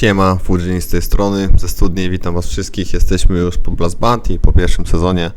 Siema, Fujin z tej strony, ze studni, witam was wszystkich, jesteśmy już po Blast po pierwszym sezonie,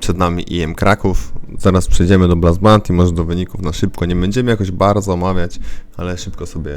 przed nami IM Kraków, zaraz przejdziemy do Blast może do wyników na szybko, nie będziemy jakoś bardzo omawiać, ale szybko sobie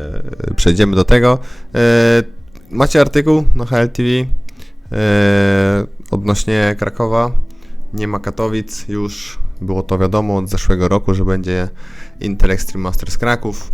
e, przejdziemy do tego. E, macie artykuł na HLTV e, odnośnie Krakowa, nie ma Katowic już, było to wiadomo od zeszłego roku, że będzie Intel Extreme Masters Kraków.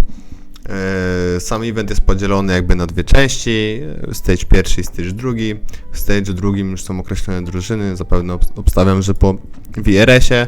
E, Sam event jest podzielony jakby na dwie części, stage pierwszy i stage drugi. W stage drugim już są określone drużyny, zapewne obs- obstawiam, że po WRS-ie.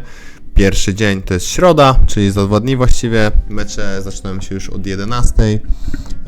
Pierwszy dzień to jest środa, czyli za dwa dni właściwie. Mecze zaczynają się już od 11.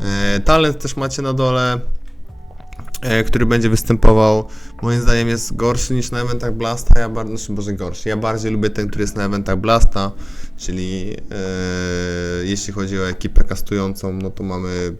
E, Talent też macie na dole, który będzie występował. Moim zdaniem jest gorszy niż na eventach Blasta. Ja bardzo, znaczy może gorszy. Ja bardziej lubię ten, który jest na eventach Blasta, czyli e, jeśli chodzi o ekipę kastującą, no to mamy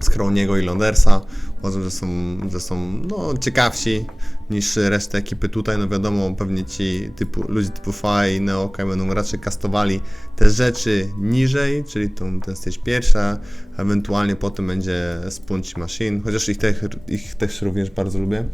Skroniego i Londersa. Uważam, że są, że są no, ciekawsi niż reszta ekipy tutaj. No wiadomo, pewnie ci typu, ludzie typu Fai i Neokai będą raczej kastowali te rzeczy niżej, czyli tą, ten stage pierwsza, ewentualnie potem będzie Sponge Machine, chociaż ich, te, ich też również bardzo lubię,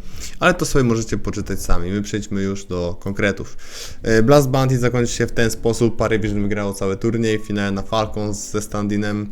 ale to sobie możecie poczytać sami. My przejdźmy już do konkretów. E, Blast Bounty zakończy się w ten sposób. Paravision wygrało cały turniej, finał na Falcons ze Standinem.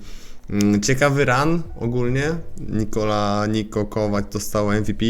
Mm, Ciekawy run ogólnie. Nikola Niko Kować dostała MVP.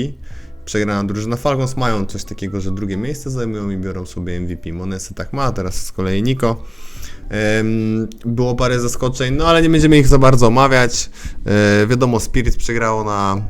Przegrana drużyna Falcons mają coś takiego, że drugie miejsce zajmują i biorą sobie MVP. Monese tak ma, teraz z kolei Niko. Było parę zaskoczeń, no ale nie będziemy ich za bardzo omawiać. E, Wiadomo, Spirit przegrało na,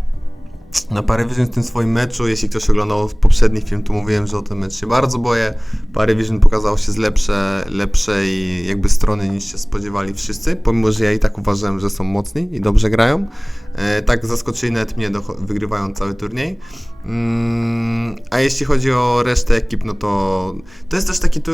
na Paravision w tym swoim meczu. Jeśli ktoś oglądał poprzedni film, to mówiłem, że o ten mecz się bardzo boję. Paravision pokazało się z lepsze, lepszej jakby strony niż się spodziewali wszyscy, pomimo, że ja i tak uważałem, że są mocni i dobrze grają. E, tak zaskoczyli nawet mnie, wygrywając cały turniej. Mm, a jeśli chodzi o resztę ekip, no to to jest też taki to,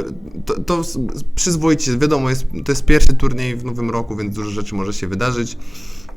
to s- przyzwoicie, wiadomo, jest, to jest pierwszy turniej w nowym roku, więc dużo rzeczy może się wydarzyć.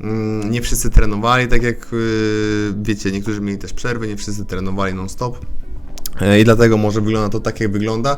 Mm, Nie wszyscy trenowali, tak jak yy, wiecie, niektórzy mieli też przerwy, nie wszyscy trenowali non-stop. E, I dlatego może wygląda to tak, jak wygląda.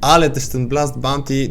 Ale też ten Blast Bounty, y,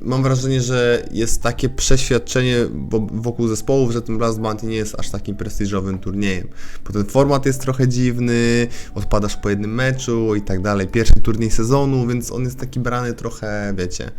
mam wrażenie, że jest takie przeświadczenie wo- wokół zespołów, że ten Blast Bounty nie jest aż takim prestiżowym turniejem. Bo ten format jest trochę dziwny, odpadasz po jednym meczu i tak dalej. Pierwszy turniej sezonu, więc on jest taki brany trochę, wiecie,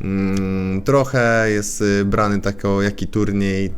mm, trochę jest y, brany tako, jaki turniej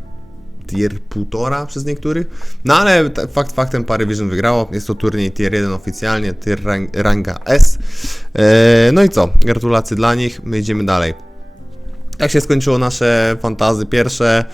tier półtora przez niektórych. No ale fakt faktem Paravision wygrało. Jest to turniej tier 1 oficjalnie, tier rang, ranga S. E, no i co? Gratulacje dla nich. My idziemy dalej. Tak się skończyło nasze fantazy pierwsze.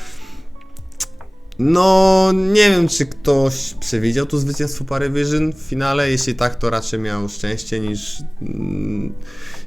No, nie wiem, czy ktoś przewidział tu zwycięstwo Paravision w finale. Jeśli tak, to raczej miał szczęście niż mm,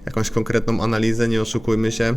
jakąś konkretną analizę, nie oszukujmy się.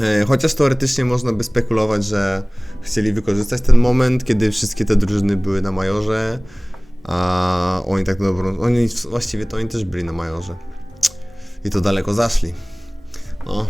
E, Chociaż teoretycznie można by spekulować, że chcieli wykorzystać ten moment, kiedy wszystkie te drużyny były na majorze, a oni tak dobrą. Oni właściwie to oni też byli na majorze. I to daleko zaszli. No.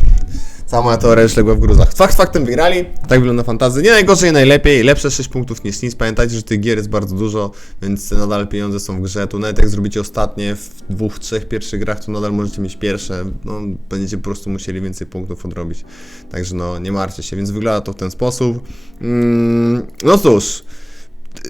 Cała teoria już legła w gruzach. Fakt faktem wygrali, tak wygląda fantazy. Nie najgorzej, najlepiej, lepsze 6 punktów niż nic. Pamiętajcie, że tych gier jest bardzo dużo, więc nadal pieniądze są w grze. Tu nawet jak zrobicie ostatnie w dwóch, trzech pierwszych grach, to nadal możecie mieć pierwsze. No, będziecie po prostu musieli więcej punktów odrobić. Także no, nie martwcie się, więc wygląda to w ten sposób. Mm, no cóż,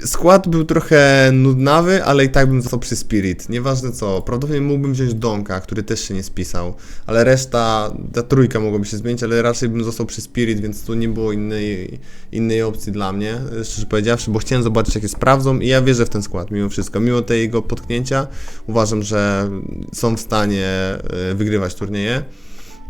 Skład był trochę nudnawy, ale i tak bym został przy Spirit. Nieważne co, prawdopodobnie mógłbym wziąć Donka, który też się nie spisał, ale reszta, ta trójka mogłaby się zmienić, ale raczej bym został przy Spirit, więc tu nie było innej, innej opcji dla mnie, szczerze powiedziawszy, bo chciałem zobaczyć jakie sprawdzą i ja wierzę w ten skład mimo wszystko. Mimo tego potknięcia uważam, że są w stanie e, wygrywać turnieje.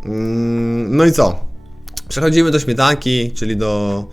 Mm, No i co? Przechodzimy do śmietanki, czyli do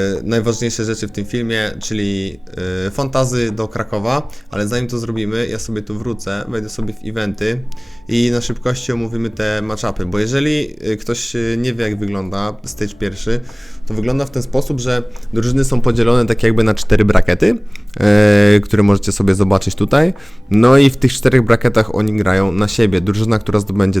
najważniejsze rzeczy w tym filmie, czyli e, fantazy do Krakowa, ale zanim to zrobimy, ja sobie tu wrócę, wejdę sobie w eventy i na szybkości omówimy te matchupy, bo jeżeli e, ktoś e, nie wie jak wygląda stage pierwszy, to wygląda w ten sposób, że drużyny są podzielone tak jakby na cztery brakety, e, które możecie sobie zobaczyć tutaj. No i w tych czterech brakietach oni grają na siebie. Drużyna, która zdobędzie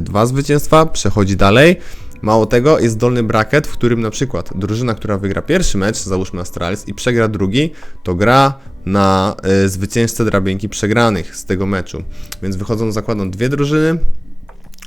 dwa zwycięstwa, przechodzi dalej. Mało tego, jest dolny braket, w którym na przykład drużyna, która wygra pierwszy mecz, załóżmy Astralis, i przegra drugi, to gra na y, zwycięzcę drabinki przegranych z tego meczu. Więc wychodzą, zakładam, dwie drużyny.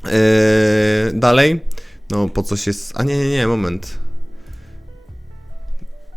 Yy, dalej, no po coś jest. A nie, nie, nie, moment.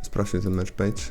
sprawdźmy ten match page.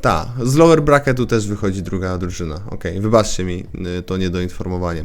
Ta, z lower bracketu też wychodzi druga drużyna. Okej, wybaczcie mi y, to niedoinformowanie.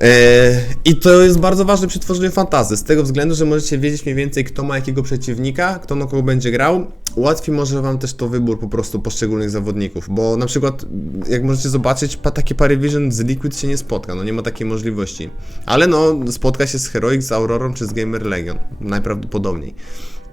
E, I to jest bardzo ważne przy tworzeniu fantazy, z tego względu, że możecie wiedzieć mniej więcej, kto ma jakiego przeciwnika, kto na kogo będzie grał. Łatwi może Wam też to wybór po prostu poszczególnych zawodników, bo na przykład, jak możecie zobaczyć, takie Parry Vision z Liquid się nie spotka, no nie ma takiej możliwości. Ale no, spotka się z Heroic, z Aurorą czy z Gamer Legion, najprawdopodobniej.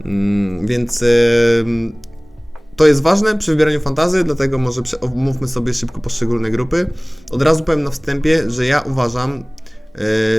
Mm, więc... em, to jest ważne przy wybieraniu fantazy, dlatego może omówmy sobie szybko poszczególne grupy. Od razu powiem na wstępie, że ja uważam, yy,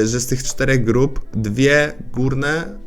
że z tych czterech grup dwie górne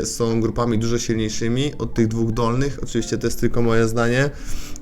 yy, są grupami dużo silniejszymi od tych dwóch dolnych. Oczywiście to jest tylko moje zdanie.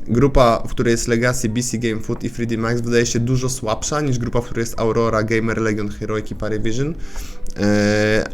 Grupa, w której jest Legacy, BC Game Food i 3D Max wydaje się dużo słabsza niż grupa, w której jest Aurora, Gamer Legion, Heroic i Parry Vision. Yy,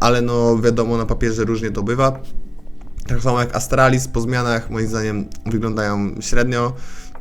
ale no wiadomo, na papierze różnie to bywa. Tak samo jak Astralis po zmianach moim zdaniem wyglądają średnio.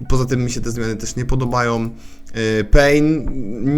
Poza tym mi się te zmiany też nie podobają. Yy, Pain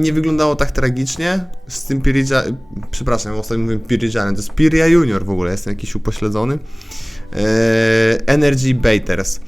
nie wyglądało tak tragicznie z tym Pirija... Przepraszam, ostatnio mówiłem Pirijanem, to jest Piria Junior w ogóle, jestem jakiś upośledzony. Yy, Energy Baiters.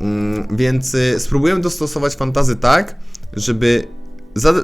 Yy, więc yy, spróbuję dostosować fantazy tak, żeby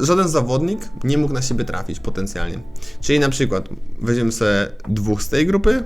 żaden zawodnik nie mógł na siebie trafić potencjalnie. Czyli na przykład weźmiemy sobie dwóch z tej grupy,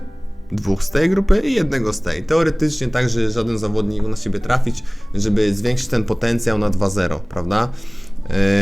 dwóch z tej grupy i jednego z tej. Teoretycznie tak, że żaden zawodnik na siebie trafić, żeby zwiększyć ten potencjał na 2-0, prawda?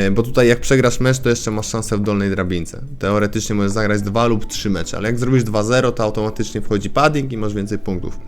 Yy, bo tutaj jak przegrasz mecz, to jeszcze masz szansę w dolnej drabince. Teoretycznie możesz zagrać dwa lub trzy mecze, ale jak zrobisz 2-0, to automatycznie wchodzi padding i masz więcej punktów.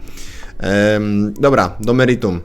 Em, dobra, do meritum.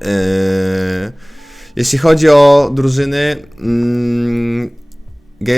Yy, jeśli chodzi o drużyny, G,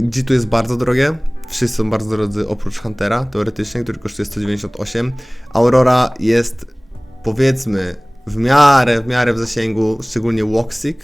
G2 jest bardzo drogie. Wszyscy są bardzo drodzy oprócz Huntera, teoretycznie, który kosztuje 198. Aurora jest powiedzmy w miarę, w miarę w zasięgu, szczególnie Woxic.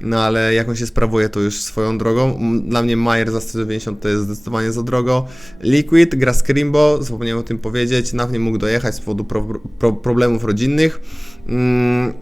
No ale jak on się sprawuje, to już swoją drogą. Dla mnie Majer za 190 to jest zdecydowanie za drogo. Liquid gra Scrimbo, zapomniałem o tym powiedzieć. Nav nie mógł dojechać z powodu pro, pro, problemów rodzinnych. Mm,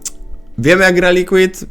wiemy jak gra Liquid.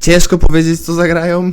Ciężko powiedzieć, co zagrają.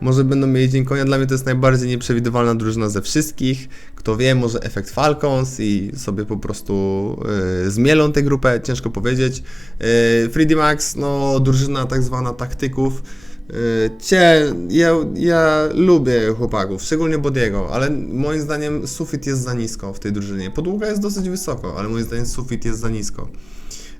Może będą mieli dzień konia. Dla mnie to jest najbardziej nieprzewidywalna drużyna ze wszystkich. Kto wie, może efekt Falcons i sobie po prostu yy, zmielą tę grupę. Ciężko powiedzieć. Yy, 3D Max, no drużyna tak zwana taktyków. Yy, Cie, ja, ja lubię chłopaków, szczególnie Bodiego, ale moim zdaniem sufit jest za nisko w tej drużynie. Podłoga jest dosyć wysoko, ale moim zdaniem sufit jest za nisko.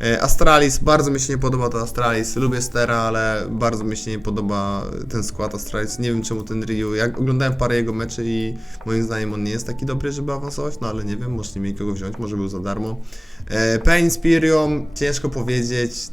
E, Astralis, bardzo mi się nie podoba to Astralis. Lubię Stera, ale bardzo mi się nie podoba ten skład Astralis. Nie wiem czemu ten Ryu. Ja oglądałem parę jego meczy i moim zdaniem on nie jest taki dobry, żeby awansować, no ale nie wiem, może nie mieli kogo wziąć, może był za darmo. E, Pain Spirium, ciężko powiedzieć,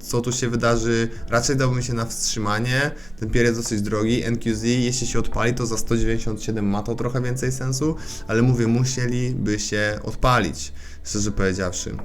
co tu się wydarzy. Raczej dałbym się na wstrzymanie. Ten pier jest dosyć drogi. NQZ, jeśli się odpali, to za 197 ma to trochę więcej sensu, ale mówię, musieliby się odpalić, szczerze powiedziawszy.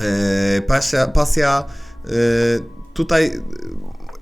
E, pasja, pasja e, tutaj e,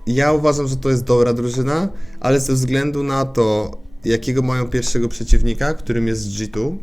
ja uważam, że to jest dobra drużyna, ale ze względu na to, jakiego mają pierwszego przeciwnika, którym jest G2, e,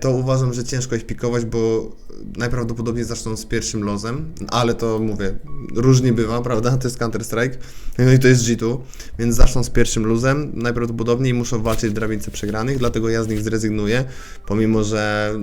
to uważam, że ciężko ich pikować, bo najprawdopodobniej zaczną z pierwszym lozem, ale to mówię, różnie bywa, prawda? To jest Counter-Strike, no i to jest G2, więc zaczną z pierwszym luzem, najprawdopodobniej muszą walczyć w drabince przegranych, dlatego ja z nich zrezygnuję, pomimo, że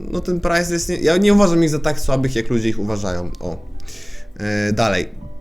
no ten price jest, nie, ja nie uważam ich za tak słabych, jak ludzie ich uważają, o. E, dalej.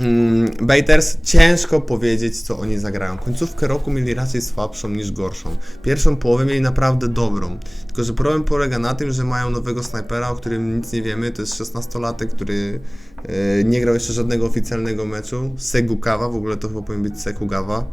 Mm, Baiters, ciężko powiedzieć, co oni zagrają. Końcówkę roku mieli raczej słabszą niż gorszą. Pierwszą połowę mieli naprawdę dobrą. Tylko, że problem polega na tym, że mają nowego snajpera, o którym nic nie wiemy. To jest 16-latek, który e, nie grał jeszcze żadnego oficjalnego meczu. Segukawa, w ogóle to chyba powinien być Sekugawa,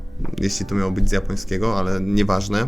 jeśli to miało być z japońskiego, ale nieważne.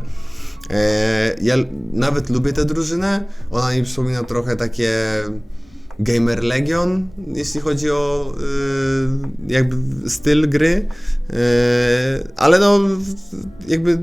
E, ja nawet lubię tę drużynę. Ona mi przypomina trochę takie Gamer Legion, jeśli chodzi o y, jakby styl gry, y, ale no jakby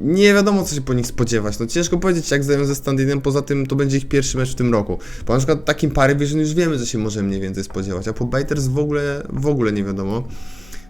nie wiadomo co się po nich spodziewać. No ciężko powiedzieć jak zdają ze Standinem, poza tym to będzie ich pierwszy mecz w tym roku. Bo na przykład takim Parry Vision już wiemy, że się możemy mniej więcej spodziewać, a po Baiters w ogóle, w ogóle nie wiadomo.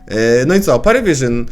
E, No i co, Parivision.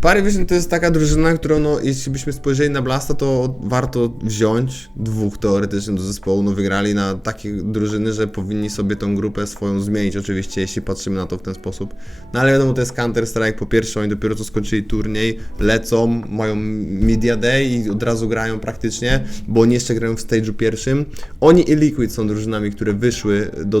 Parivision to jest taka drużyna, którą no, jeśli byśmy spojrzeli na Blasta, to warto wziąć dwóch teoretycznie do zespołu. No wygrali na takie drużyny, że powinni sobie tą grupę swoją zmienić oczywiście, jeśli patrzymy na to w ten sposób. No ale wiadomo, to jest Counter-Strike, po pierwsze oni dopiero co skończyli turniej, lecą, mają Media Day i od razu grają praktycznie, bo oni jeszcze grają w stage'u pierwszym. Oni i Liquid są drużynami, które wyszły do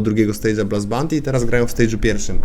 drugiego stage'a Blast Bounty i teraz grają w stage'u pierwszym.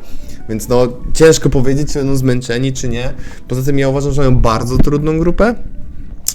Więc no, ciężko powiedzieć, czy będą zmęczeni, czy nie. Poza tym ja uważam, że mają bardzo trudną grupę.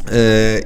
Yy,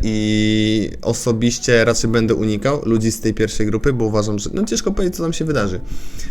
I osobiście raczej będę unikał ludzi z tej pierwszej grupy, bo uważam, że no ciężko powiedzieć, co tam się wydarzy.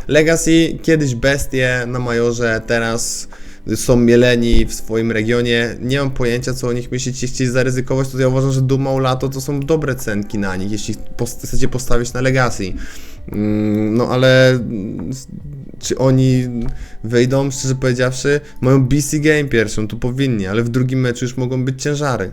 Legacy, kiedyś bestie na Majorze, teraz są mieleni w swoim regionie. Nie mam pojęcia, co o nich myślić. Jeśli zaryzykować, to ja uważam, że Duma Lato to są dobre cenki na nich, jeśli chcecie postawić na Legacy. Mm, No ale czy oni wyjdą, szczerze powiedziawszy, mają BC Game pierwszą, to powinni, ale w drugim meczu już mogą być ciężary.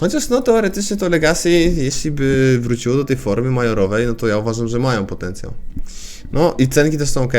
Chociaż no teoretycznie to Legacy, jeśli by wróciło do tej formy majorowej, no to ja uważam, że mają potencjał. No i cenki też są ok.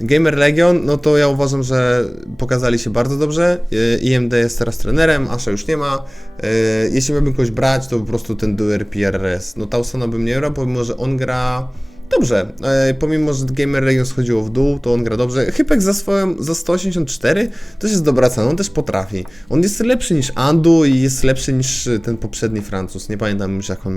Gamer Legion, no to ja uważam, że pokazali się bardzo dobrze. Yy, IMD jest teraz trenerem, Asha już nie ma. Yy, Jeśli miałbym kogoś brać, to po prostu ten duer PRS. No Tausona bym nie brał, pomimo, że on gra dobrze. Yy, Pomimo, że Gamer Legion schodziło w dół, to on gra dobrze. Hypek za swoją, za 184 to jest dobra cena, on też potrafi. On jest lepszy niż Andu i jest lepszy niż y, ten poprzedni Francuz. Nie pamiętam już jak on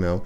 miał.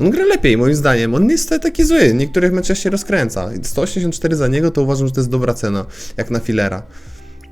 On gra lepiej, moim zdaniem. On nie jest taki zły. W niektórych meczach się rozkręca. 184 za niego to uważam, że to jest dobra cena, jak na filera.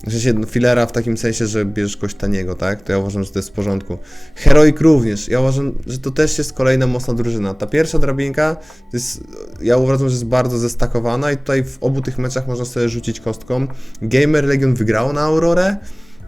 W sensie filera w takim sensie, że bierzesz kogoś taniego, tak? To ja uważam, że to jest w porządku. Heroic również. Ja uważam, że to też jest kolejna mocna drużyna. Ta pierwsza drabinka jest, ja uważam, że jest bardzo zestakowana i tutaj w obu tych meczach można sobie rzucić kostką. Gamer Legion wygrało na Aurorę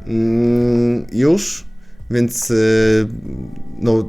mm, już, więc yy, no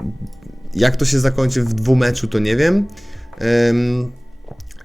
jak to się zakończy w dwumeczu, to nie wiem. Ym,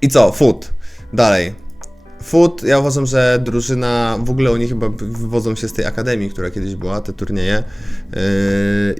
I co? Foot. Dalej. Foot, ja uważam, że drużyna, w ogóle oni chyba wywodzą się z tej akademii, która kiedyś była, te turnieje. Yy,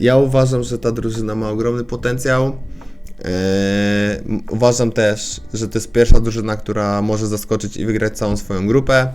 ja uważam, że ta drużyna ma ogromny potencjał. Yy, uważam też, że to jest pierwsza drużyna, która może zaskoczyć i wygrać całą swoją grupę.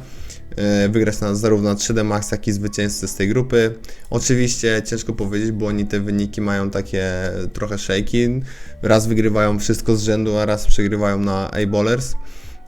Yy, wygrać na zarówno na 3D Max, jak i zwycięzcy z tej grupy. Oczywiście ciężko powiedzieć, bo oni te wyniki mają takie trochę shaky. Raz wygrywają wszystko z rzędu, a raz przegrywają na A-Ballers.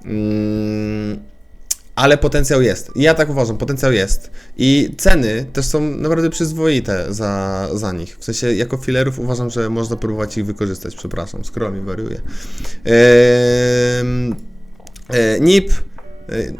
Mm, ale potencjał jest. Ja tak uważam, potencjał jest. I ceny też są naprawdę przyzwoite za, za nich. W sensie, jako filerów uważam, że można próbować ich wykorzystać. Przepraszam, scroll mi wariuje. Ehm, e, NIP, e,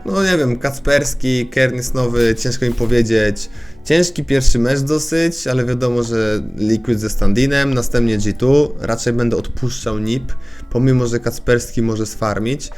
no nie wiem, Kacperski, Kern nowy, ciężko mi powiedzieć. Ciężki pierwszy mecz dosyć, ale wiadomo, że Liquid ze Standinem, następnie G2. Raczej będę odpuszczał NIP, pomimo, że Kacperski może sfarmić.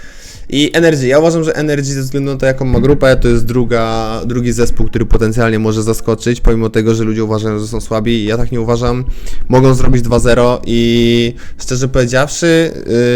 I Energy. Ja uważam, że Energy ze względu na to, jaką ma grupę, to jest druga, drugi zespół, który potencjalnie może zaskoczyć, pomimo tego, że ludzie uważają, że są słabi. Ja tak nie uważam. Mogą zrobić 2-0 i szczerze powiedziawszy,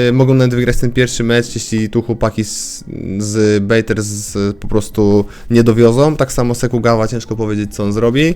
yy, mogą nawet wygrać ten pierwszy mecz, jeśli tu chłopaki z, z Baiters po prostu nie dowiozą. Tak samo Sekugawa, ciężko powiedzieć, co on zrobi. Yy,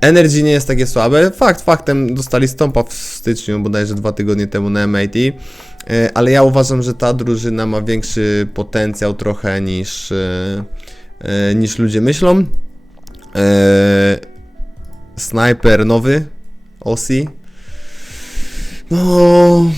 Energy nie jest takie słabe. Fakt, faktem dostali stąpa w styczniu, bodajże dwa tygodnie temu na MAT. E, ale ja uważam, że ta drużyna ma większy potencjał trochę niż, e, niż ludzie myślą. Sniper nowy, Osi. No,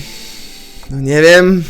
no nie wiem,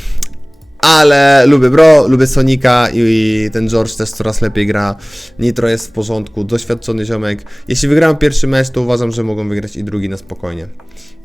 ale lubię Bro, lubię Sonika i ten George też coraz lepiej gra. Nitro jest w porządku, doświadczony ziomek. Jeśli wygrają pierwszy mecz, to uważam, że mogą wygrać i drugi na spokojnie.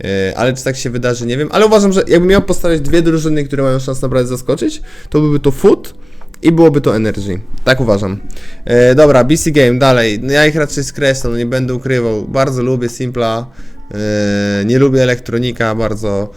E, ale czy tak się wydarzy, nie wiem. Ale uważam, że jakbym miał postawić dwie drużyny, które mają szansę naprawdę zaskoczyć, to byłby to Foot i byłoby to Energy. Tak uważam. E, dobra, BC Game, dalej. No ja ich raczej skreślę, no nie będę ukrywał. Bardzo lubię Simpla, e, nie lubię Elektronika bardzo.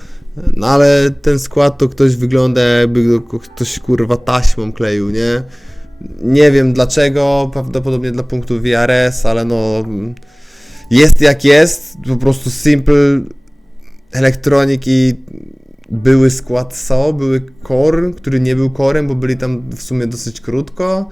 No ale ten skład to ktoś wygląda jakby ktoś kurwa taśmą kleił, nie? Nie wiem dlaczego, prawdopodobnie dla punktu VRS, ale no jest jak jest, po prostu Simple Electronic i były skład SO, były core, który nie był corem, bo byli tam w sumie dosyć krótko.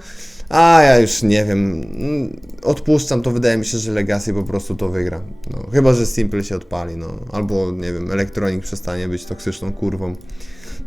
A ja już nie wiem. Mm, Odpuszczam to, wydaje mi się, że Legacy po prostu to wygra. No, chyba, że Simple się odpali, no. Albo nie wiem, Electronic przestanie być toksyczną kurwą.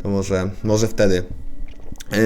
To może, może wtedy. Yy,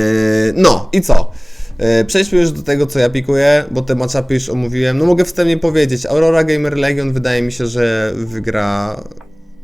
no i co? E, Przejdźmy już do tego, co ja pikuję, bo te matchupy już omówiłem. No mogę wstępnie powiedzieć, Aurora Gamer Legion wydaje mi się, że wygra...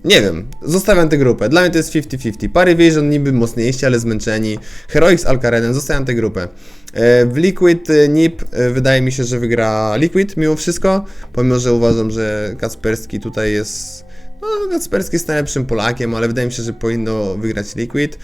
Nie wiem, zostawiam tę grupę. Dla mnie to jest 50-50. Pary Vision niby mocniejsi, ale zmęczeni. Heroics Alcarenen, zostawiam tę grupę. E, W Liquid e, NIP e, wydaje mi się, że wygra Liquid mimo wszystko, pomimo, że uważam, że Kacperski tutaj jest... No, Kacperski jest najlepszym Polakiem, ale wydaje mi się, że powinno wygrać Liquid.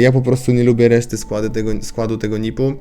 Ja po prostu nie lubię reszty składy tego, składu tego NIP-u,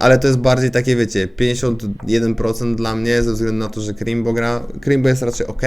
ale to jest bardziej takie, wiecie, 51% dla mnie, ze względu na to, że Krimbo gra. Krimbo jest raczej ok,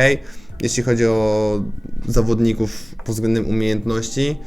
jeśli chodzi o zawodników pod względem umiejętności.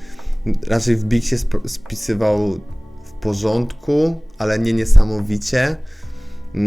Raczej w Big się sp- spisywał w porządku, ale nie niesamowicie. Yy,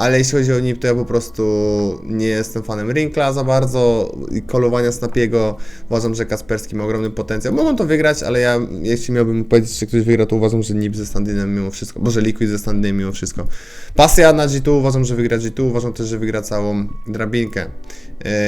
ale jeśli chodzi o NIP, to ja po prostu nie jestem fanem Rinkla za bardzo i kolowania Snapiego. Uważam, że Kasperski ma ogromny potencjał. Mogą to wygrać, ale ja, jeśli miałbym powiedzieć, że ktoś wygra, to uważam, że NIP ze Standinem mimo wszystko. Boże, Liquid ze Standinem mimo wszystko. Pasja na G2, uważam, że wygra G2. Uważam też, że wygra całą drabinkę.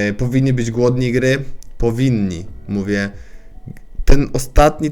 Yy, powinni być głodni gry. Powinni, mówię. Ten ostatni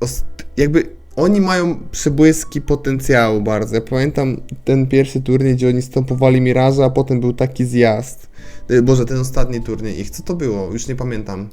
os- jakby oni mają przebłyski potencjału bardzo. Ja pamiętam ten pierwszy turniej, gdzie oni stopowali Miraża, a potem był taki zjazd. Y, Boże, ten ostatni turniej ich. Co to było? Już nie pamiętam.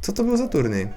Co to był za turniej?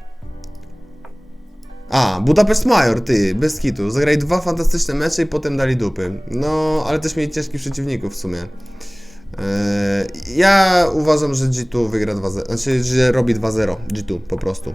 A, Budapest Major, ty, bez kitu. Zagrali dwa fantastyczne mecze i potem dali dupy. No, ale też mieli ciężkich przeciwników w sumie. Eee, ja uważam, że G2 wygra 2-0. Znaczy, że robi 2-0 G2 po prostu.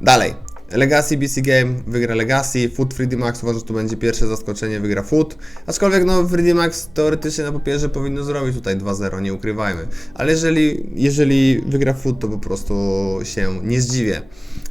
Dalej. Legacy BC Game wygra Legacy, Foot 3D Max uważam, że to będzie pierwsze zaskoczenie, wygra Foot. Aczkolwiek no 3D Max teoretycznie na papierze powinno zrobić tutaj 2-0, nie ukrywajmy. Ale jeżeli, jeżeli wygra Foot, to po prostu się nie zdziwię.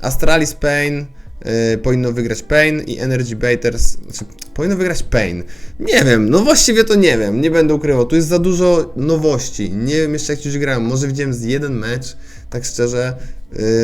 Astralis Pain yy, powinno wygrać Pain i Energy Baiters, znaczy powinno wygrać Pain. Nie wiem, no właściwie to nie wiem, nie będę ukrywał, tu jest za dużo nowości. Nie wiem jeszcze jak już grałem, może widziałem z jeden mecz, tak szczerze,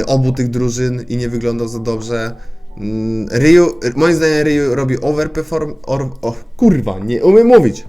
obu tych drużyn i nie wyglądał za dobrze. Mm, Ryu, moim zdaniem Ryu robi overperform, or, o, kurwa, nie umiem mówić.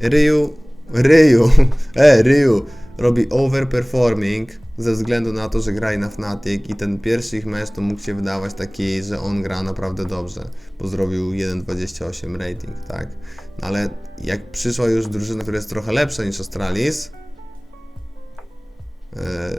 Ryu, Ryu, e, Ryu robi overperforming ze względu na to, że grali na Fnatic i ten pierwszy ich mecz to mógł się wydawać taki, że on gra naprawdę dobrze, bo zrobił 1.28 rating, tak? Ale jak przyszła już drużyna, która jest trochę lepsza niż Astralis,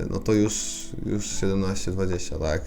no to już, już 17-20, tak?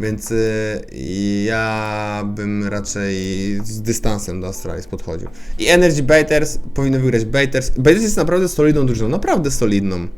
Więc y, ja bym raczej z dystansem do Astralis podchodził. I Energy Baiters powinno wygrać Baiters. Baiters jest naprawdę solidną drużyną, naprawdę solidną.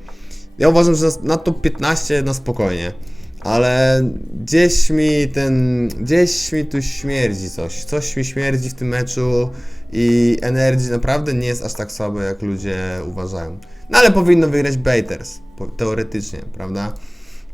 Ja uważam, że na top 15 na spokojnie. Ale gdzieś mi ten. Gdzieś mi tu śmierdzi coś. Coś mi śmierdzi w tym meczu i Energy naprawdę nie jest aż tak słabe, jak ludzie uważają. No ale powinno wygrać Baiters. po- Teoretycznie, prawda?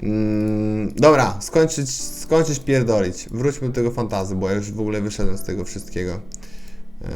Mm, dobra, skończyć, skończyć pierdolić. Wróćmy do tego fantazy, bo ja już w ogóle wyszedłem z tego wszystkiego. Eee,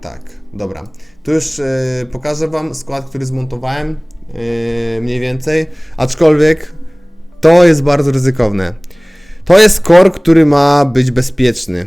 tak, dobra. Tu już e, pokażę Wam skład, który zmontowałem e, mniej więcej. Aczkolwiek to jest bardzo ryzykowne. To jest core, który ma być bezpieczny.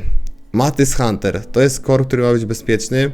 Matys Hunter. To jest core, który ma być bezpieczny.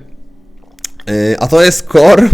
E, a to jest core,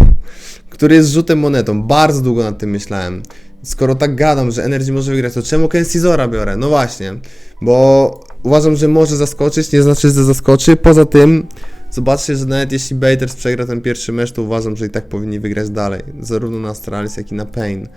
który jest rzutem monetą. Bardzo długo nad tym myślałem. Skoro tak gadam, że Energy może wygrać, to czemu Kensizora biorę? No właśnie, bo uważam, że może zaskoczyć, nie znaczy, że zaskoczy. Poza tym, zobaczcie, że nawet jeśli Baiters przegra ten pierwszy mecz, to uważam, że i tak powinni wygrać dalej. Zarówno na Astralis, jak i na Pain.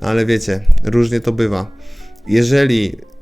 No ale wiecie, różnie to bywa. Jeżeli Y,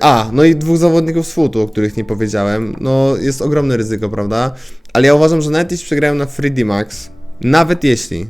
A, no i dwóch zawodników z futu, o których nie powiedziałem. No, jest ogromne ryzyko, prawda? Ale ja uważam, że nawet jeśli przegrają na 3D Max, nawet jeśli,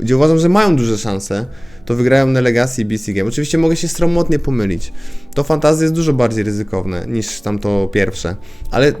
gdzie uważam, że mają duże szanse, to wygrają na Legacy i BC Game. Oczywiście mogę się stromotnie pomylić. To fantazja jest dużo bardziej ryzykowne niż tamto pierwsze. Ale y,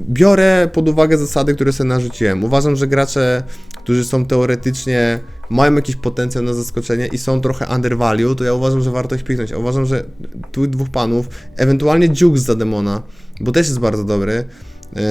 biorę pod uwagę zasady, które sobie narzuciłem. Uważam, że gracze, którzy są teoretycznie mają jakiś potencjał na zaskoczenie i są trochę undervalue, to ja uważam, że warto ich piknąć. Uważam, że tu dwóch panów, ewentualnie Jukes za Demona, bo też jest bardzo dobry, yy,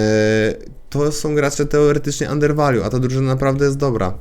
to są gracze teoretycznie undervalue, a ta drużyna naprawdę jest dobra.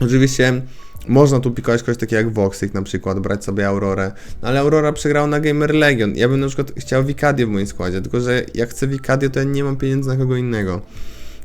Oczywiście można tu pikować kogoś takiego jak Voxic na przykład, brać sobie Aurorę, no ale Aurora przegrała na Gamer Legion. Ja bym na przykład chciał Wikadio w moim składzie, tylko że jak chcę Wikadio, to ja nie mam pieniędzy na kogo innego.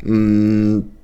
Mm,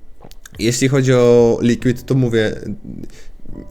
jeśli chodzi o Liquid, to mówię,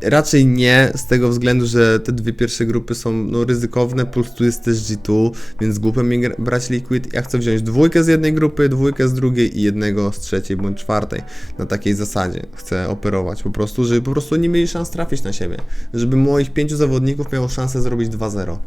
raczej nie, z tego względu, że te dwie pierwsze grupy są no, ryzykowne, plus tu jest też G2, więc głupio mi brać Liquid. Ja chcę wziąć dwójkę z jednej grupy, dwójkę z drugiej i jednego z trzeciej bądź czwartej. Na takiej zasadzie chcę operować po prostu, żeby po prostu nie mieli szans trafić na siebie. Żeby moich pięciu zawodników miało szansę zrobić 2-0.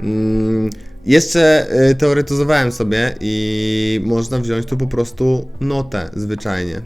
Mm, jeszcze y, teoretyzowałem sobie i można wziąć tu po prostu notę zwyczajnie.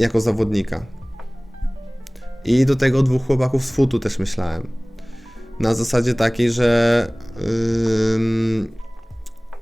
Jako zawodnika. I do tego dwóch chłopaków z futu też myślałem. Na zasadzie takiej, że. ym,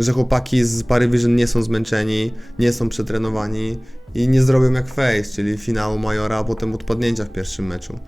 że chłopaki z Parivision nie są zmęczeni, nie są przetrenowani i nie zrobią jak Face, czyli finału Majora, a potem odpadnięcia w pierwszym meczu.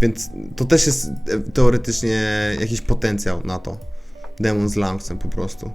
Więc to też jest e, teoretycznie jakiś potencjał na to. Demon z Langsem po prostu.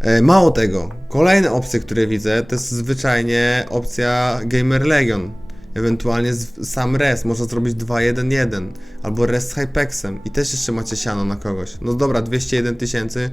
E, Mało tego, kolejne opcje, które widzę, to jest zwyczajnie opcja Gamer Legion. Ewentualnie sam res, można zrobić 2-1-1 albo res z Hypexem i też jeszcze macie siano na kogoś. No dobra, 201 tysięcy,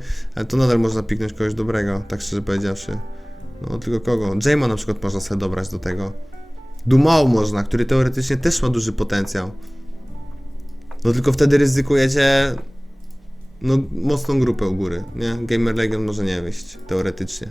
to nadal można piknąć kogoś dobrego, tak szczerze powiedziawszy. No tylko kogo? Jama na przykład można sobie dobrać do tego. Dumał można, który teoretycznie też ma duży potencjał. No tylko wtedy ryzykujecie no, mocną grupę u góry, nie? Gamer Legion może nie wyjść, teoretycznie.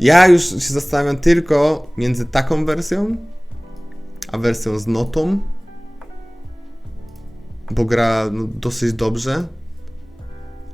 Ja już się zastanawiam tylko między taką wersją, a wersją z notą, bo gra no, dosyć dobrze,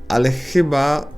ale chyba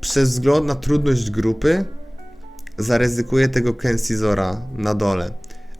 przez wzgląd na trudność grupy zaryzykuję tego Kensizora na dole.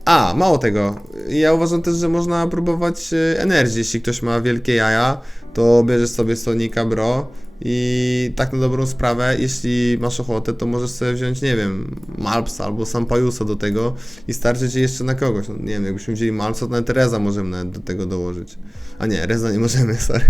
A, mało tego. Ja uważam też, że można próbować e, energii. Jeśli ktoś ma wielkie jaja, to bierzesz sobie Sonika Bro i tak na dobrą sprawę, jeśli masz ochotę, to możesz sobie wziąć, nie wiem, Malpsa albo Sampajusa do tego i starczy ci jeszcze na kogoś. No, nie wiem, jakbyśmy wzięli Malpsa, to nawet Reza możemy nawet do tego dołożyć. A nie, Reza nie możemy, sorry.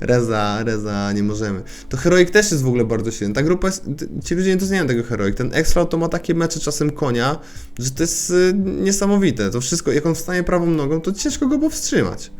Reza, Reza nie możemy. To Heroic też jest w ogóle bardzo silny. Ta grupa jest, ci ludzie nie doceniają tego Heroic. Ten Extra to ma takie mecze czasem konia, że to jest y, niesamowite. To wszystko, jak on wstanie prawą nogą, to ciężko go powstrzymać.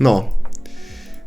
No,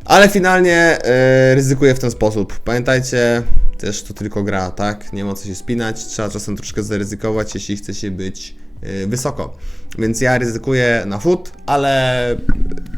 ale finalnie e, ryzykuję w ten sposób. Pamiętajcie, też to tylko gra, tak? Nie ma co się spinać, trzeba czasem troszkę zaryzykować, jeśli chce się być e, wysoko. Więc ja ryzykuję na foot, ale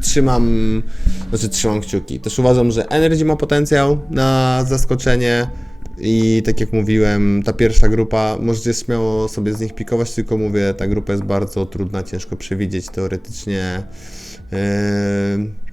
trzymam, znaczy trzymam kciuki. Też uważam, że Energy ma potencjał na zaskoczenie. I tak jak mówiłem, ta pierwsza grupa, możecie śmiało sobie z nich pikować, tylko mówię, ta grupa jest bardzo trudna, ciężko przewidzieć teoretycznie. Yy,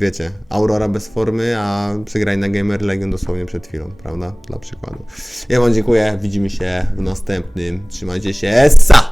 wiecie, Aurora bez formy, a przegraj na Gamer Legion dosłownie przed chwilą, prawda? Dla przykładu. Ja wam dziękuję, widzimy się w następnym. Trzymajcie się, essa!